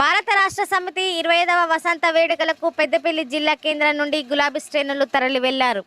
భారత రాష్ట్ర సమితి ఇరవై ఐదవ వసంత వేడుకలకు పెద్దపల్లి జిల్లా కేంద్రం నుండి గులాబీ శ్రేణులు తరలి వెళ్ళారు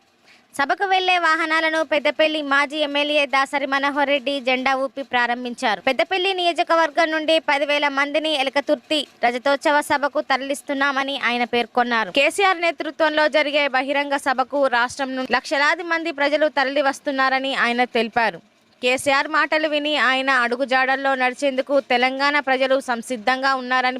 సభకు వెళ్ళే వాహనాలను పెద్దపల్లి మాజీ ఎమ్మెల్యే దాసరి మనోహర్ రెడ్డి జెండా ఊపి ప్రారంభించారు. పెద్దపల్లి నియోజకవర్గం నుండి పదివేల మందిని ఎలకతుర్తి రజతోత్సవ సభకు తరలిస్తున్నామని ఆయన పేర్కొన్నారు. కేసీఆర్ నేతృత్వంలో జరిగే బహిరంగ సభకు రాష్ట్రం నుండి లక్షలాది మంది ప్రజలు తరలి వస్తున్నారని ఆయన తెలిపారు. కేసీఆర్ మాటలు విని ఆయన అడుగుజాడల్లో నడిచేందుకు తెలంగాణ ప్రజలు సంసిద్ధంగా ఉన్నారని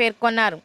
పేర్కొన్నారు.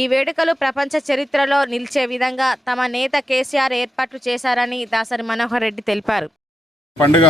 ఈ వేడుకలు ప్రపంచ చరిత్రలో నిలిచే విధంగా తమ నేత కేసీఆర్ ఏర్పాట్లు చేశారని దాసరి మనోహర్ రెడ్డి తెలిపారు. పండుగ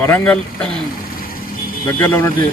వరంగల్ దగ్గరలో ఉన్నటువంటి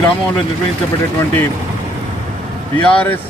గ్రామంలో నిర్వహించబడేటువంటి టిఆర్ఎస్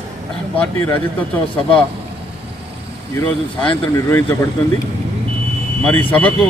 పార్టీ రజతోత్సవ సభ ఈరోజు సాయంత్రం నిర్వహించబడుతుంది. మరి ఈ సభకు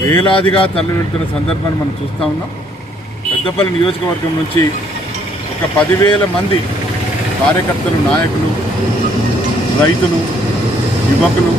వేలాదిగా తరలి వెళ్తున్న సందర్భాన్ని మనం చూస్తూ ఉన్నాం. పెద్దపల్లి నియోజకవర్గం నుంచి ఒక పదివేల మంది కార్యకర్తలు నాయకులు రైతులు యువకులు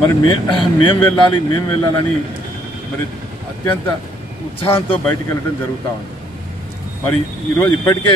మరి మే మేము వెళ్ళాలి మేము వెళ్ళాలని మరి అత్యంత ఉత్సాహంతో బయటికి వెళ్ళడం జరుగుతూ ఉంది. మరి ఈరోజు ఇప్పటికే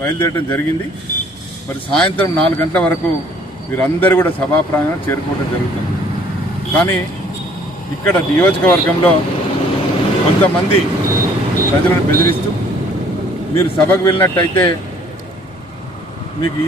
బయలుదేరడం జరిగింది. మరి సాయంత్రం నాలుగు గంటల వరకు వీరందరూ కూడా సభా ప్రాంగణం చేరుకోవడం జరుగుతుంది. కానీ ఇక్కడ నియోజకవర్గంలో కొంతమంది ప్రజలను బెదిరిస్తూ మీరు సభకు వెళ్ళినట్టయితే మీకు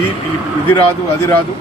ఈ- ఇది రాదు అది రాదు.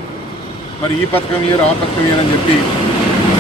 మరి ఈ పథకం ఇయ్యరు ఆ పథకం ఇయ్యరని చెప్పి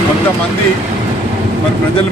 కొంతమంది మరి ప్రజలు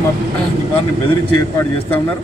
వారిని బెదిరించి ఏర్పాటు చేస్తూ ఉన్నారు.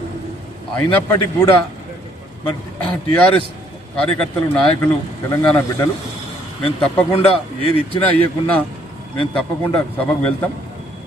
అయినప్పటికీ కూడా మరి టీఆర్ఎస్ కార్యకర్తలు నాయకులు తెలంగాణ బిడ్డలు మేము తప్పకుండా ఏది ఇచ్చినా ఇవ్వకున్నా మేము తప్పకుండా సభకు వెళ్తాం.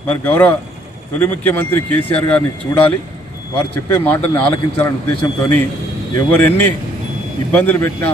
మరి గౌరవ తొలి ముఖ్యమంత్రి కేసీఆర్ గారిని చూడాలి. వారు చెప్పే మాటల్ని ఆలకించాలనే ఉద్దేశంతో ఎవరెన్ని ఇబ్బందులు పెట్టినా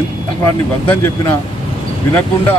ఎంత వారిని వద్దని చెప్పినా వినకుండా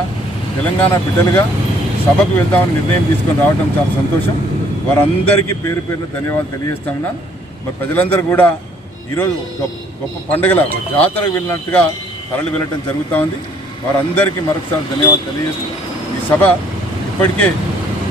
తెలంగాణ బిడ్డలుగా సభకు వెళ్దామని నిర్ణయం తీసుకొని రావడం చాలా సంతోషం. వారందరికీ పేరు పేరున ధన్యవాదాలు తెలియజేస్తామన్నా మరి ప్రజలందరూ కూడా ఈరోజు గొప్ప గొప్ప పండుగల జాతరకు వెళ్ళినట్టుగా తరలి వెళ్ళటం జరుగుతూ ఉంది. వారందరికీ మరొకసారి ధన్యవాదాలు తెలియజేస్తూ ఈ సభ ఇప్పటికే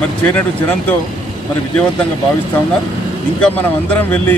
మరి చేనటు జనంతో మరి విజయవంతంగా భావిస్తూ ఉన్నారు. ఇంకా మనం అందరం వెళ్ళి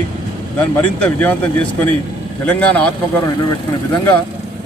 దాన్ని మరింత విజయవంతం చేసుకొని తెలంగాణ ఆత్మగౌరవం నిలబెట్టుకునే విధంగా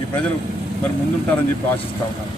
ఈ ప్రజలు మరి ముందుంటారని చెప్పి ఆశిస్తూ ఉన్నారు.